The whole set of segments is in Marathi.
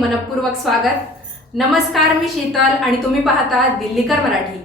मनपूर्वक स्वागत. नमस्कार मी शीतल आणि तुम्ही पाहता दिल्लीकर मराठी.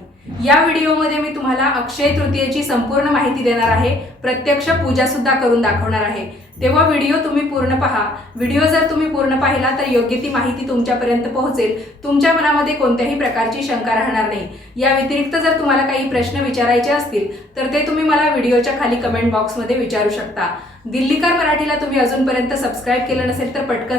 या व्हिडिओमध्ये मी तुम्हाला अक्षय तृतीयेची संपूर्ण माहिती देणार आहे. प्रत्यक्ष पूजा सुद्धा करून दाखवणार आहे. तेव्हा व्हिडिओ तुम्ही पूर्ण पहा. व्हिडिओ जर तुम्ही पूर्ण पाहिला तर योग्य ती माहिती तुमच्यापर्यंत पोहोचेल. तुमच्या मनामध्ये कोणत्याही प्रकारची शंका राहणार नाही. या व्यतिरिक्त जर तुम्हाला काही प्रश्न विचारायचे असतील तर ते तुम्ही मला व्हिडिओच्या खाली कमेंट बॉक्समध्ये विचारू शकता. दिल्लीकर मराठीला तुम्ही अजूनपर्यंत सबस्क्राईब केलं नसेल तर पटकन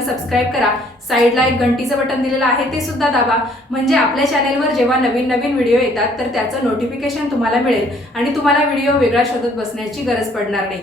सबस्क्राईब करा. साईडला एक घंटीचं बटन दिलेलं आहे ते सुद्धा दाबा. म्हणजे आपल्या चॅनेलवर जेव्हा नवीन नवीन व्हिडिओ येतात तर त्याचं नोटिफिकेशन तुम्हाला मिळेल. आणि तुम्हाला व्हिडिओ वेगळा शोधत बसण्याची गरज पडणार नाही.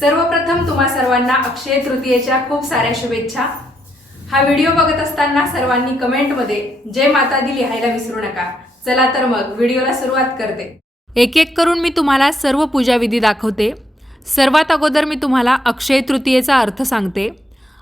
सर्वप्रथम तुम्हा सर्वांना अक्षय तृतीयेच्या खूप साऱ्या शुभेच्छा. हा व्हिडिओ बघत असताना सर्वांनी कमेंटमध्ये जय माता दी लिहायला विसरू नका. चला तर मग व्हिडिओला सुरुवात करते. एक एक करून मी तुम्हाला सर्व पूजाविधी दाखवते. सर्वात अगोदर मी तुम्हाला अक्षय तृतीयेचा अर्थ सांगते.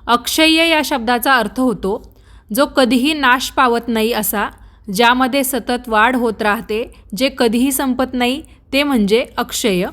अक्षय्य या शब्दाचा अर्थ होतो जो कधीही नाश पावत नाही असा ज्यामध्ये सतत वाढ होत राहते जे कधीही संपत नाही ते म्हणजे अक्षय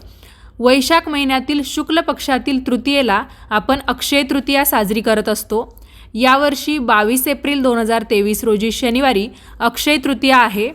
वैशाख महिन्यातील शुक्ल पक्षातील तृतीयेला आपण अक्षय तृतीया साजरी करत असतो. यावर्षी बावीस एप्रिल दोन हजार तेवीस रोजी शनिवारी अक्षय तृतीया आहे.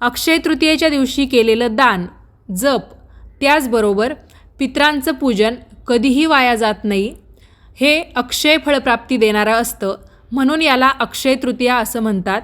अक्षय तृतीयेच्या दिवशी केलेलं दान जप त्याचबरोबर पित्रांचं पूजन कधीही वाया जात नाही. हे अक्षय फळप्राप्ती देणारं असतं. म्हणून याला अक्षय तृतीया असं म्हणतात.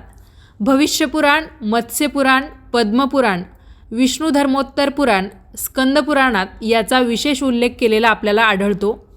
भविष्यपुराण मत्स्यपुराण पद्मपुराण विष्णू धर्मोत्तर पुराण स्कंदपुराणात याचा विशेष उल्लेख केलेला आपल्याला आढळतो.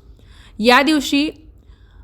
या दिवशी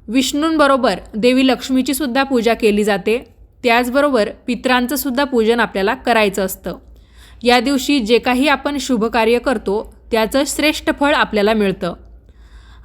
विष्णूंबरोबर देवी लक्ष्मीची सुद्धा पूजा केली जाते. त्याचबरोबर पित्रांचं सुद्धा पूजन आपल्याला करायचं असतं. या दिवशी जे काही आपण शुभ कार्य करतो त्याचं श्रेष्ठ फळ आपल्याला मिळतं.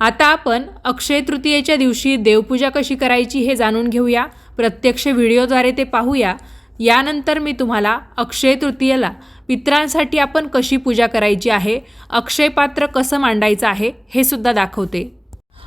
आता आपण अक्षय तृतीयेच्या दिवशी देवपूजा कशी करायची हे जाणून घेऊया. प्रत्यक्ष व्हिडिओद्वारे ते पाहूया. यानंतर मी तुम्हाला अक्षय तृतीयेला पित्रांसाठी आपण कशी पूजा करायची आहे अक्षय पात्र कसं मांडायचं आहे हे सुद्धा दाखवते.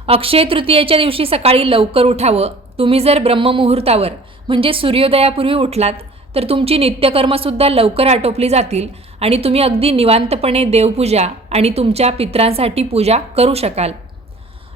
अक्षय तृतीयेच्या दिवशी सकाळी लवकर उठावं. तुम्ही जर ब्रह्ममुहूर्तावर म्हणजे सूर्योदयापूर्वी उठलात तर तुमची नित्यकर्मसुद्धा लवकर आटोपली जातील आणि तुम्ही अगदी निवांतपणे देवपूजा आणि तुमच्या पित्रांसाठी पूजा करू शकाल.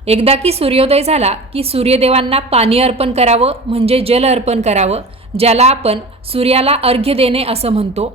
एकदा की सूर्योदय झाला की सूर्यदेवांना पाणी अर्पण करावं म्हणजे जल अर्पण करावं ज्याला आपण सूर्याला अर्घ्य देणे असं म्हणतो.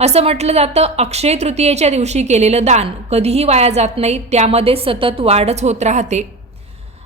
असं म्हटलं जातं अक्षय तृतीयेच्या दिवशी केलेलं दान कधीही वाया जात नाही त्यामध्ये सतत वाढच होत राहते.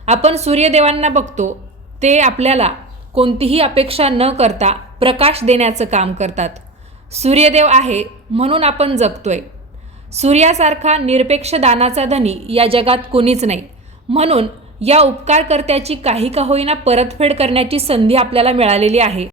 आपण सूर्यदेवांना बघतो ते आपल्याला कोणतीही अपेक्षा न करता प्रकाश देण्याचं काम करतात. सूर्यदेव आहे म्हणून आपण जगतोय सूर्यासारखा निरपेक्ष दानाचा धनी या जगात कोणीच नाही. म्हणून या उपकारकर्त्याची काही का होईना परतफेड करण्याची संधी आपल्याला मिळालेली आहे.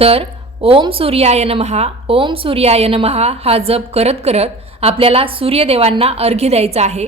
तर ओम सूर्याय नमहा ओम सूर्याय नमहा हा जप करत करत आपल्याला सूर्यदेवांना अर्घ्य द्यायचा आहे.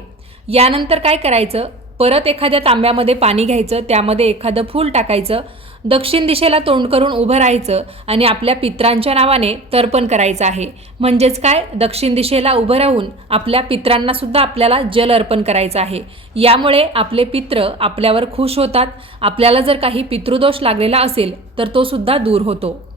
यानंतर काय करायचं? परत एखाद्या तांब्यामध्ये पाणी घ्यायचं त्यामध्ये एखादं फूल टाकायचं दक्षिण दिशेला तोंड करून उभं राहायचं आणि आपल्या पित्रांच्या नावाने तर्पण करायचं आहे. म्हणजेच काय? दक्षिण दिशेला उभं राहून आपल्या पित्रांना सुद्धा आपल्याला जल अर्पण करायचं आहे. यामुळे आपले पित्र आपल्यावर खुश होतात. आपल्याला जर काही पितृदोष लागलेला असेल तर तो सुद्धा दूर होतो.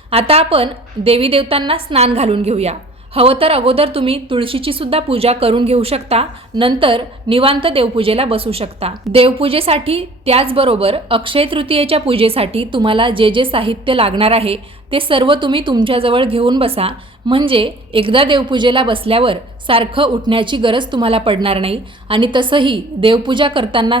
आता आपण देवी देवतांना स्नान घालून घेऊया. हवं तर अगोदर तुम्ही तुळशीची सुद्धा पूजा करून घेऊ शकता नंतर निवांत देवपूजेला बसू शकता. देवपूजेसाठी त्याचबरोबर अक्षय तृतीयेच्या पूजेसाठी तुम्हाला जे जे साहित्य लागणार आहे ते सर्व तुम्ही तुमच्याजवळ घेऊन बसा. म्हणजे एकदा देवपूजेला बसल्यावर सारखं उठण्याची गरज तुम्हाला पडणार नाही आणि तसंही देवपूजा करताना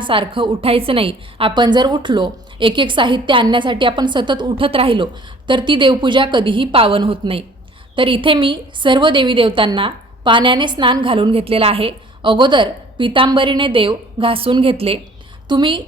सारखं उठायचं नाही. आपण जर उठलो एक एक साहित्य आणण्यासाठी आपण सतत उठत राहिलो तर ती देवपूजा कधीही पावन होत नाही. तर इथे मी सर्व देवी देवतांना पाण्याने स्नान घालून घेतलेलं आहे. अगोदर पितांबरीने देव घासून घेतले. तुम्ही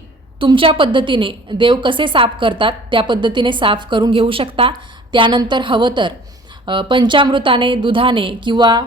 तुमच्या पद्धतीने देव कसे साफ करतात त्या पद्धतीने साफ करून घेऊ शकता. त्यानंतर हवं तर पंचामृताने दुधाने किंवा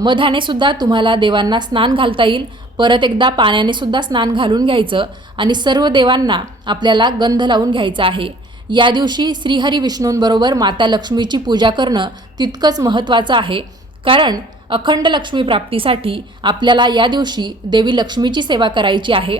मधाने सुद्धा तुम्हाला देवांना स्नान घालता येईल. परत एकदा पाण्याने सुद्धा स्नान घालून घ्यायचं आणि सर्व देवांना आपल्याला गंध लावून घ्यायचा आहे. या दिवशी श्रीहरी विष्णूंबरोबर माता लक्ष्मीची पूजा करणं तितकंच महत्त्वाचं आहे. कारण अखंड लक्ष्मी प्राप्तीसाठी आपल्याला या दिवशी देवी लक्ष्मीची सेवा करायची आहे.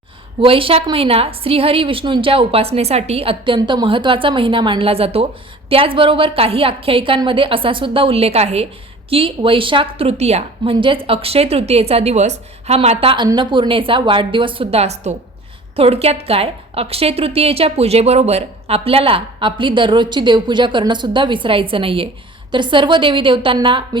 वैशाख महिना श्रीहरी विष्णूंच्या उपासनेसाठी अत्यंत महत्त्वाचा महिना मानला जातो. त्याचबरोबर काही आख्यायिकांमध्ये असा सुद्धा उल्लेख आहे की वैशाख तृतीया म्हणजेच अक्षय तृतीयेचा दिवस हा माता अन्नपूर्णेचा वाढदिवससुद्धा असतो. थोडक्यात काय? अक्षय तृतीयेच्या पूजेबरोबर आपल्याला आपली दररोजची देवपूजा करणंसुद्धा विसरायचं नाही आहे तर सर्व देवी देवतांना मी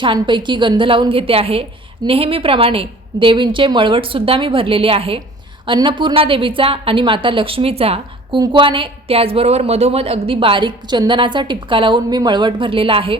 छानपैकी गंध लावून घेते आहे. नेहमीप्रमाणे देवींचे मळवटसुद्धा मी भरलेले आहे. अन्नपूर्णा देवीचा आणि माता लक्ष्मीचा कुंकुवाने त्याचबरोबर मधोमध अगदी बारीक चंदनाचा टिपका लावून मी मळवट भरलेला आहे.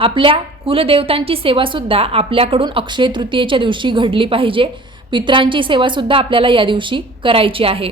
आपल्या कुलदेवतांची सेवासुद्धा आपल्याकडून अक्षय तृतीयेच्या दिवशी घडली पाहिजे. पित्रांची सेवासुद्धा आपल्याला या दिवशी करायची आहे.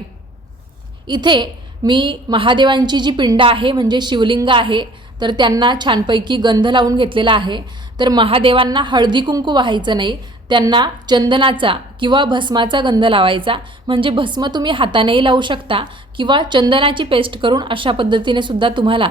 इथे मी महादेवांची जी पिंड आहे म्हणजे शिवलिंग आहे तर त्यांना छानपैकी गंध लावून घेतलेला आहे. तर महादेवांना हळदी कुंकू व्हायचं नाही त्यांना चंदनाचा किंवा भस्माचा गंध लावायचा. म्हणजे भस्म तुम्ही हातानेही लावू शकता किंवा चंदनाची पेस्ट करून अशा पद्धतीने सुद्धा तुम्हाला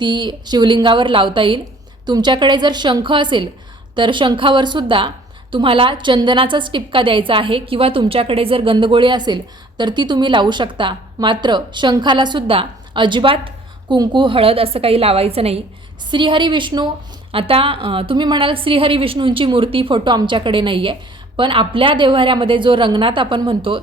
ती शिवलिंगावर लावता येईल. तुमच्याकडे जर शंख असेल तर शंखावर सुद्धा तुम्हाला चंदनाचाच टिपका द्यायचा आहे किंवा तुमच्याकडे जर गंधगोळी असेल तर ती तुम्ही लावू शकता. मात्र शंखाला सुद्धा अजिबात कुंकू हळद असं काही लावायचं नाही. श्रीहरी विष्णू आता तुम्ही म्हणाल श्रीहरी विष्णूंची मूर्ती फोटो आमच्याकडे नाही आहे पण आपल्या देवहऱ्यामध्ये जो रंगनाथ आपण म्हणतो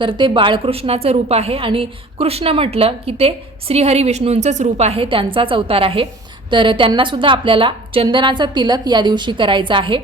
तर ते बाळकृष्णाचं रूप आहे आणि कृष्ण म्हटलं की ते श्रीहरी विष्णूंचंच रूप आहे त्यांचाच अवतार आहे. तर त्यांनासुद्धा आपल्याला चंदनाचा तिलक या दिवशी करायचा आहे.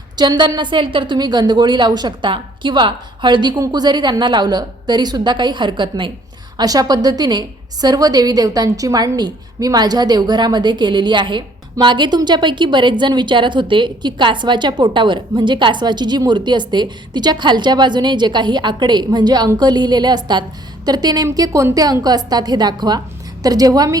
चंदन नसेल तर तुम्ही गंधगोळी लावू शकता किंवा हळदी कुंकू जरी त्यांना लावलं तरीसुद्धा काही हरकत नाही. अशा पद्धतीने सर्व देवी देवतांची मांडणी मी माझ्या देवघरामध्ये केलेली आहे. मागे तुमच्यापैकी बरेच जण विचारत होते की कासवाच्या पोटावर म्हणजे कासवाची जी मूर्ती असते तिच्या खालच्या बाजूने जे काही आकडे म्हणजे अंक लिहिलेले असतात तर ते नेमके कोणते अंक असतात हे दाखवा. तर जेव्हा मी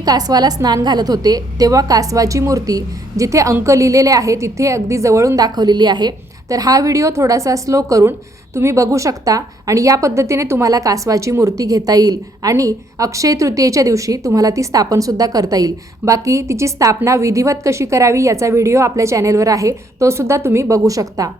कासवाला स्नान घालत होते तेव्हा कासवाची मूर्ती जिथे अंक लिहिलेले आहे तिथे अगदी जवळून दाखवलेली आहे. तर हा व्हिडिओ थोडासा स्लो करून तुम्ही बघू शकता आणि या पद्धतीने तुम्हाला कासवाची मूर्ती घेता येईल आणि अक्षय तृतीयेच्या दिवशी तुम्हाला ती स्थापनसुद्धा करता येईल. बाकी तिची स्थापना विधिवत कशी करावी याचा व्हिडिओ आपल्या चॅनेलवर आहे तोसुद्धा तुम्ही बघू शकता.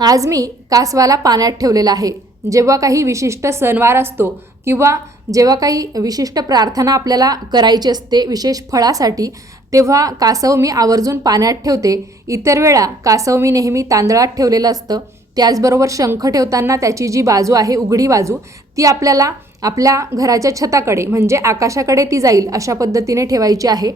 आज मी कासवाला पाण्यात ठेवलेला आहे. जेव्हा काही विशिष्ट सणवार असतो किंवा जेव्हा काही विशिष्ट प्रार्थना आपल्याला करायची असते विशेष फळासाठी तेव्हा कासव मी आवर्जून पाण्यात ठेवते. इतर वेळा कासव मी नेहमी तांदळात ठेवलेलं असतं. त्याचबरोबर शंख ठेवताना त्याची जी बाजू आहे उघडी बाजू ती आपल्याला आपल्या घराच्या छताकडे म्हणजे आकाशाकडे ती जाईल अशा पद्धतीने ठेवायची आहे.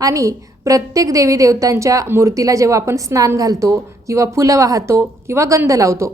आणि प्रत्येक देवी देवतांच्या मूर्तीला जेव्हा आपण स्नान घालतो किंवा फुलं वाहतो किंवा गंध लावतो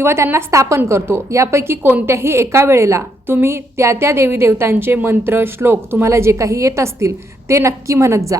किंवा त्यांना स्थापन करतो. यापैकी कोणत्याही एका वेळेला तुम्ही त्या त्या देवी देवतांचे मंत्र श्लोक तुम्हाला जे काही येत असतील ते नक्की म्हणत जा.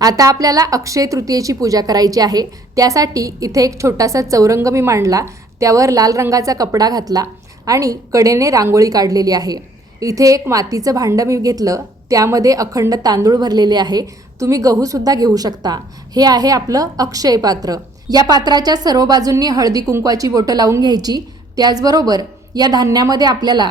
आता आपल्याला अक्षय तृतीयेची पूजा करायची आहे. त्यासाठी इथे एक छोटासा चौरंग मी मांडला. त्यावर लाल रंगाचा कपडा घातला आणि कडेने रांगोळी काढलेली आहे. इथे एक मातीचं भांडं मी घेतलं. त्यामध्ये अखंड तांदूळ भरलेले आहे. तुम्ही गहूसुद्धा घेऊ शकता. हे आहे आपलं अक्षय पात्र या पात्राच्या सर्व बाजूंनी हळदी कुंकवाची बोटं लावून घ्यायची. त्याचबरोबर या धान्यामध्ये आपल्याला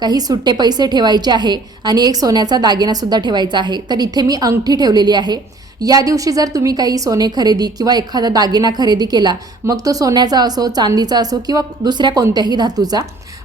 काही सुट्टे पैसे ठेवायचे आहे आणि एक सोन्याचा दागिनासुद्धा ठेवायचा आहे. तर इथे मी अंगठी ठेवलेली आहे. या दिवशी जर तुम्ही काही सोने खरेदी किंवा एखादा दागिना खरेदी केला मग तो सोन्याचा असो चांदीचा असो किंवा दुसऱ्या कोणत्याही धातूचा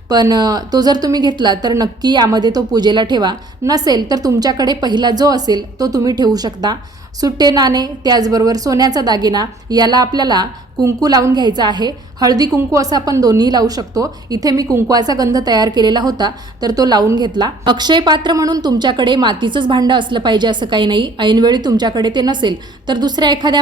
पण तो जर तुम्ही घेतला तर नक्की यामध्ये तो पूजेला ठेवा. नसेल तर तुमच्याकडे पहिला जो असेल तो तुम्ही ठेवू शकता. सुट्टे नाणे त्याचबरोबर सोन्याचा दागिना याला आपल्याला कुंकू लावून घ्यायचा आहे. हळदी कुंकू असं आपण दोन्ही लावू शकतो. इथे मी कुंकवाचा गंध तयार केलेला होता तर तो लावून घेतला. अक्षय पात्र म्हणून तुमच्याकडे मातीचंच भांडं असलं पाहिजे असं काही नाही. ऐनवेळी तुमच्याकडे ते नसेल तर दुसऱ्या एखाद्या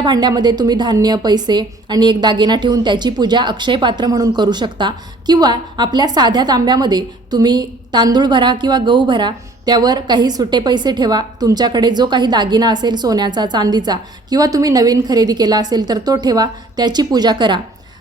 भांड्यामध्ये तुम्ही धान्य पैसे आणि एक दागिना ठेवून त्याची पूजा अक्षय पात्र म्हणून करू शकता. किंवा आपल्या साध्या तांब्यामध्ये तुम्ही तांदूळ भरा किंवा गहू भरा त्यावर काही सुटे पैसे ठेवा. तुमच्याकडे जो काही दागिना असेल सोन्याचा चांदीचा किंवा तुम्ही नवीन खरेदी केला असेल तर तो ठेवा त्याची पूजा करा.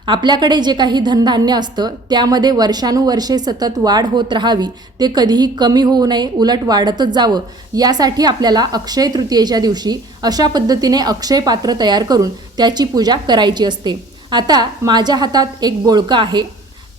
आपल्याकडे जे काही धनधान्य असतं त्यामध्ये वर्षानुवर्षे सतत वाढ होत राहावी. ते कधीही कमी होऊ नये उलट वाढतच जावं. यासाठी आपल्याला अक्षय तृतीयेच्या दिवशी अशा पद्धतीने अक्षय पात्र तयार करून त्याची पूजा करायची असते. आता माझ्या हातात एक बोळकं आहे.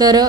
तर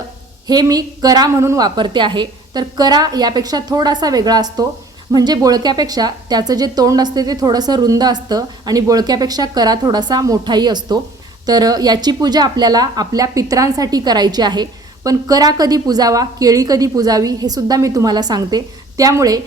हे मी करा म्हणून वापरते आहे. तर करा यापेक्षा थोडासा वेगळा असतो. म्हणजे बोळक्यापेक्षा त्याचं जे तोंड असते ते थोडंसं रुंद असतं आणि बोळक्यापेक्षा करा थोडासा मोठाही असतो. तर याची पूजा आपल्याला आपल्या पित्रांसाठी करायची आहे. पण करा कधी पुजावा केळी कधी पुजावी हे सुद्धा मी तुम्हाला सांगते. त्यामुळे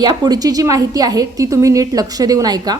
या पुढची जी माहिती आहे ती तुम्ही नीट लक्ष देऊन ऐका.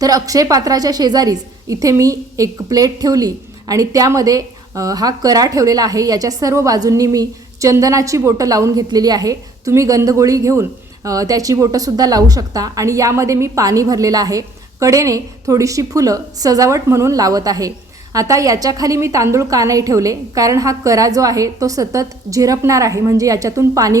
तर अक्षय पात्राच्या शेजारीच इथे मी एक प्लेट ठेवली आणि त्यामध्ये हा करा ठेवलेला आहे. याच्या सर्व बाजूंनी मी चंदनाची बोटं लावून घेतलेली आहे. तुम्ही गंधगोळी घेऊन त्याची बोटंसुद्धा लावू शकता. आणि यामध्ये मी पाणी भरलेलं आहे. कडेने थोडीशी फुलं सजावट म्हणून लावत आहे. आता याच्याखाली मी तांदूळ का नाही ठेवले? कारण हा करा जो आहे तो सतत झिरपणार आहे. म्हणजे याच्यातून पाणी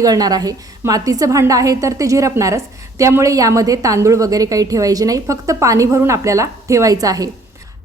गळणार आहे. मातीचं भांडं आहे तर ते झिरपणारच. त्यामुळे यामध्ये तांदूळ वगैरे काही ठेवायचे नाही. फक्त पाणी भरून आपल्याला ठेवायचं आहे.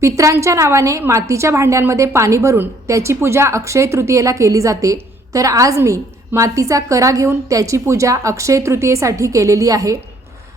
पित्रांच्या नावाने मातीच्या भांड्यांमध्ये पाणी भरून त्याची पूजा अक्षय तृतीयेला केली जाते. तर आज मी मातीचा करा घेऊन त्याची पूजा अक्षय तृतीयेसाठी केलेली आहे.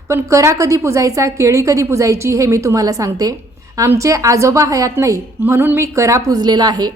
पण करा कधी पुजायचा केळी कधी पुजायची हे मी तुम्हाला सांगते. आमचे आजोबा हयात नाही म्हणून मी करा पुजलेला आहे.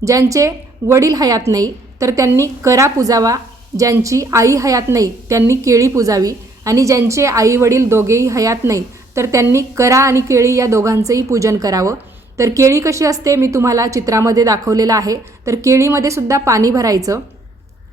ज्यांचे वडील हयात नाही तर त्यांनी करा पुजावा. ज्यांची आई हयात नाही त्यांनी केळी पुजावी. आणि ज्यांचे आई वडील दोघेही हयात नाही तर त्यांनी करा आणि केळी या दोघांचंही पूजन करावं. तर केळी कशी असते मी तुम्हाला चित्रामध्ये दाखवलेलं आहे. तर केळीमध्ये सुद्धा पाणी भरायचं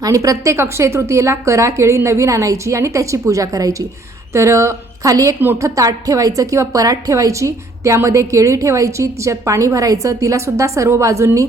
आणि प्रत्येक अक्षय तृतीयेला करा केळी नवीन आणायची आणि त्याची पूजा करायची. तर खाली एक मोठं ताट ठेवायचं किंवा परात ठेवायची त्यामध्ये केळी ठेवायची तिच्यात पाणी भरायचं तिलासुद्धा सर्व बाजूंनी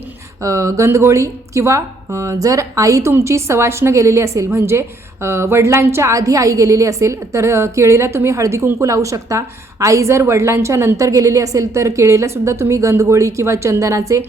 गंदगोळी किंवा जर आई तुमची सवाशनं गेलेली असेल म्हणजे वडिलांच्या आधी आई गेलेली असेल तर केळीला तुम्ही हळदी कुंकू लावू शकता. आई जर वडिलांच्या नंतर गेलेली असेल तर केळीलासुद्धा तुम्ही गंदगोळी किंवा चंदनाचे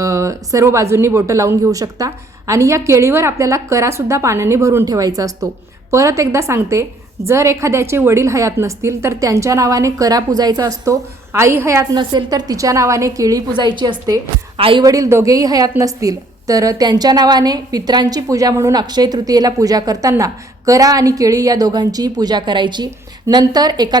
सर्व बाजूंनी बोटं लावून घेऊ शकता. आणि या केळीवर आपल्याला करासुद्धा पाण्याने भरून ठेवायचा असतो. परत एकदा सांगते जर एखाद्याचे वडील हयात नसतील तर त्यांच्या नावाने करा पुजायचा असतो. आई हयात नसेल तर तिच्या नावाने केळी पुजायची असते. आई वडील दोघेही हयात नसतील तर त्यांच्या नावाने पित्रांची पूजा म्हणून अक्षय तृतीयेला पूजा करताना करा आणि केळी या दोघांचीही पूजा करायची. नंतर एका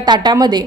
ताटामध्ये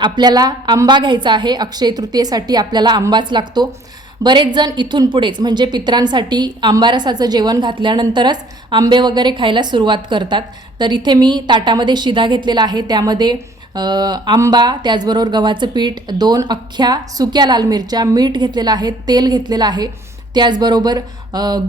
आपल्याला आंबा घ्यायचा आहे. अक्षय तृतीयेसाठी आपल्याला आंबाच लागतो. बरेच जण इथून पुढेच म्हणजे पित्रांसाठी आंबारसाचं जेवण घातल्यानंतरच आंबे वगैरे खायला सुरुवात करतात. तर इथे मी ताटामध्ये शिधा घेतलेला आहे. त्यामध्ये आंबा त्याचबरोबर गव्हाचं पीठ दोन अख्ख्या सुक्या लाल मिरच्या मीठ घेतलेलं आहे तेल घेतलेलं आहे. त्याचबरोबर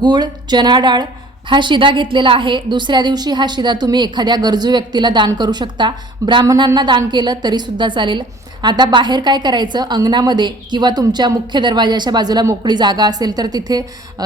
गूळ चणा डाळ हा शिदा घेतलेला आहे. दुसऱ्या दिवशी हा शिदा तुम्ही एखाद्या गरजू व्यक्तीला दान करू शकता. ब्राह्मणांना दान केलं तरीसुद्धा चालेल. आता बाहेर काय करायचं? अंगणामध्ये किंवा तुमच्या मुख्य दरवाजाच्या बाजूला मोकळी जागा असेल तर तिथे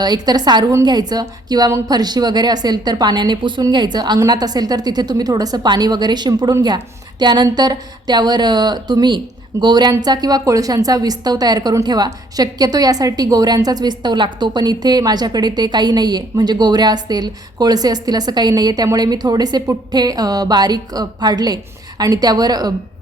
एकतर सारवून घ्यायचं किंवा मग फरशी वगैरे असेल तर पाण्याने पुसून घ्यायचं. अंगणात असेल तर तिथे तुम्ही थोडंसं पाणी वगैरे शिंपडून घ्या. त्यानंतर त्यावर तुम्ही गोवऱ्यांचा किंवा कोळशांचा विस्तव तयार करून ठेवा. शक्यतो यासाठी गोवऱ्यांचाच विस्तव लागतो पण इथे माझ्याकडे ते काही नाही आहे म्हणजे गोवऱ्या असतील कोळसे असतील असं काही नाही आहे त्यामुळे मी थोडेसे पुठ्ठे बारीक फाडले आणि त्यावर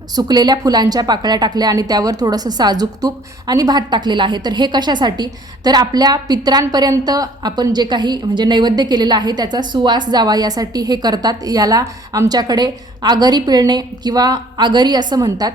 सुकलेल्या फुलांच्या पाकळ्या टाकल्या आणि त्यावर थोडंसं साजूक तूप आणि भात टाकलेला आहे. तर हे कशासाठी? तर आपल्या पित्रांपर्यंत आपण जे काही म्हणजे नैवेद्य केलेलं आहे त्याचा सुवास जावा यासाठी हे करतात. याला आमच्याकडे आगरी पिळणे किंवा आगरी असं म्हणतात.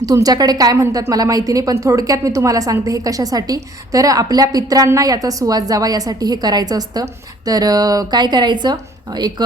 तुमच्याकडे काय म्हणतात मला माहिती नाही पण थोडक्यात मी तुम्हाला सांगते हे कशासाठी. तर आपल्या पित्रांना याचा सुवास जावा यासाठी हे करायचं असतं. तर काय करायचं? एक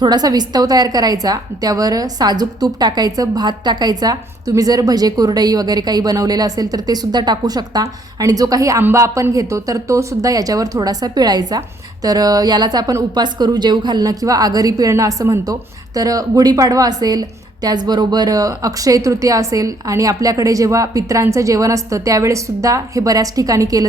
थोडासा विस्तव तयार करायचा. त्यावर साजूक तूप टाकायचं भात टाकायचा. तुम्ही जर भजे कुरडई वगैरे काही बनवलेलं असेल तर ते सुद्धा टाकू शकता. आणि जो काही आंबा आपण घेतो तर तो सुद्धा याच्यावर थोडासा पिळायचा. तर यालाच आपण उपास करू जेव घालणं किंवा आगरी पिळणं असं म्हणतो. तर गुढीपाडवा असेल त्याचबरोबर अक्षय तृतीया असेल आणि आपल्याकडे जेव्हा पित्रांचं जेवण असतं त्यावेळेससुद्धा हे बऱ्याच ठिकाणी केलं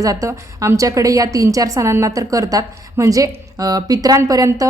जातं. आमच्याकडे या तीन चार सणांना तर करतात. म्हणजे पित्रांपर्यंत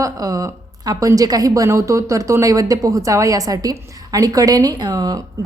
आपण जे काही बनवतो तर तो नैवेद्य पोहोचावा यासाठी. आणि कडेने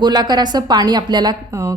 गोलाकार असं पाणी आपल्याला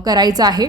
करायचं आहे.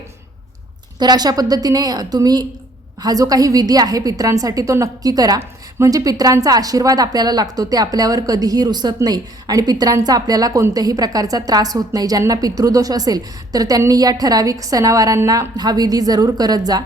तर अशा पद्धतीने तुम्ही हा जो काही विधी आहे पित्रांसाठी तो नक्की करा. म्हणजे पित्रांचा आशीर्वाद आपल्याला लागतो ते आपल्यावर कधीही रुसत नाही आणि पित्रांचा आपल्याला कोणत्याही प्रकारचा त्रास होत नाही. ज्यांना पितृदोष असेल तर त्यांनी या ठराविक सणावारांना हा विधी जरूर करत जा.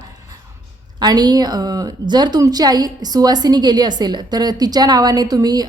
आणि जर तुमची आई सुवासिनी गेली असेल तर तिच्या नावाने तुम्ही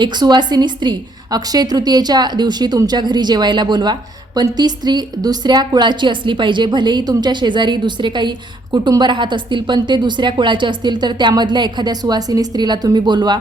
एक सुवासिनी स्त्री अक्षय तृतीयेच्या दिवशी तुमच्या घरी जेवायला बोलवा. पण ती स्त्री दुसऱ्या कुळाची असली पाहिजे. भलेही तुमच्या शेजारी दुसरे काही कुटुंब राहत असतील पण ते दुसऱ्या कुळाचे असतील तर त्यामधल्या एखाद्या सुवासिनी स्त्रीला तुम्ही बोलवा.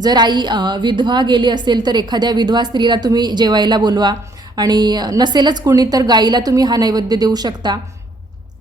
जर आई विधवा गेली असेल तर एखाद्या विधवा स्त्रीला तुम्ही जेवायला बोलवा. आणि नसेलच कुणी तर गाईला तुम्ही हा नैवेद्य देऊ शकता.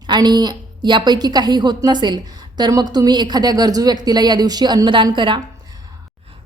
आणि यापैकी काही होत नसेल तर मग तुम्ही एखाद्या गरजू व्यक्तीला या दिवशी अन्नदान करा.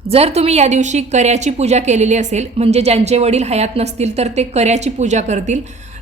जर तुम्ही या दिवशी कर्याची पूजा केलेली असेल म्हणजे ज्यांचे वडील हयात नसतील तर ते कर्याची पूजा करतील.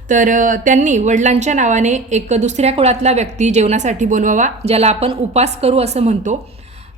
तर त्यांनी वडिलांच्या नावाने एक दुसऱ्या कुळातला व्यक्ती जेवणासाठी बोलवावा ज्याला आपण उपास करू असं म्हणतो.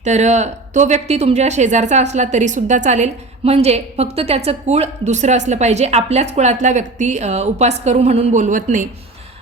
तर तो व्यक्ती तुमच्या शेजारचा असला तरीसुद्धा चालेल. म्हणजे फक्त त्याचं कुळ दुसरं असलं पाहिजे. आपल्याच कुळातला व्यक्ती उपास करू म्हणून बोलवत नाही.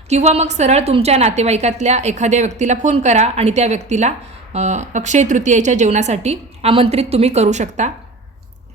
किंवा मग सरळ तुमच्या नातेवाईकातल्या एखाद्या व्यक्तीला फोन करा आणि त्या व्यक्तीला अक्षय तृतीयेच्या जेवणासाठी आमंत्रित तुम्ही करू शकता.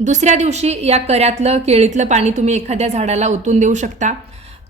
दुसऱ्या दिवशी या कऱ्यातलं केळीतलं पाणी तुम्ही एखाद्या झाडाला ओतून देऊ शकता.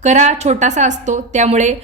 करा छोटासा असतो त्यामुळे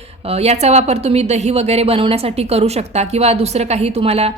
याचा वापर तुम्ही दही वगैरे बनवण्यासाठी करू शकता किंवा दुसरं काही तुम्हाला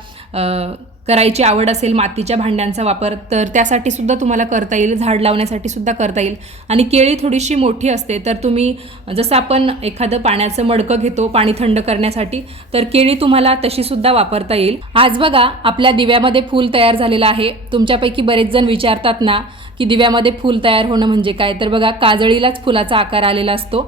करायची आवड असेल मातीच्या भांड्यांचा वापर तर त्यासाठी सुद्धा तुम्हाला करता येईल झाड लावण्यासाठी सुद्धा करता येईल. आणि केळी थोडीशी मोठी असते तर तुम्ही जसं आपण एखादं पाण्याचं मडकं घेतो पाणी थंड करण्यासाठी तर केळी तुम्हाला तशी सुद्धा वापरता येईल. आज बघा आपल्या दिव्यामध्ये फूल तयार झालेलं आहे. तुमच्यापैकी बरेच जण विचारतात ना की दिव्यामध्ये फूल तयार होणं म्हणजे काय? तर बघा काजळीलाच फुलाचा आकार आलेला असतो.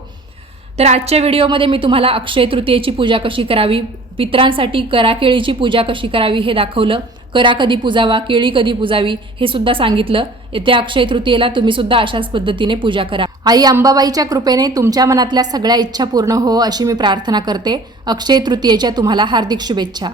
तर आजच्या व्हिडिओमध्ये मी तुम्हाला अक्षय तृतीयेची पूजा कशी करावी पित्रांसाठी करा केळीची पूजा कशी करावी हे दाखवलं करा कधी पूजावा केळी कधी पूजावी हे सुद्धा सांगितलं. येत्या अक्षय तृतीयेला तुम्ही सुद्धा अशाच पद्धतीने पूजा करा. आई अंबाबाईच्या कृपेने तुमच्या मनातल्या सगळ्या इच्छा पूर्ण हो अशी मी प्रार्थना करते. अक्षय तृतीयेच्या तुम्हाला हार्दिक शुभेच्छा.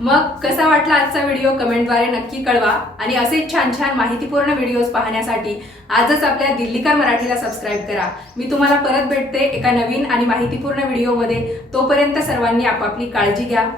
मग कसा वाटला आजचा व्हिडिओ कमेंटद्वारे नक्की कळवा आणि असेच छान छान माहितीपूर्ण व्हिडिओज पाहण्यासाठी आजच आपल्या दिल्लीकर मराठीला सबस्क्राईब करा. मी तुम्हाला परत भेटते एका नवीन आणि माहितीपूर्ण व्हिडिओमध्ये. तोपर्यंत सर्वांनी आपापली काळजी घ्या.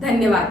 धन्यवाद.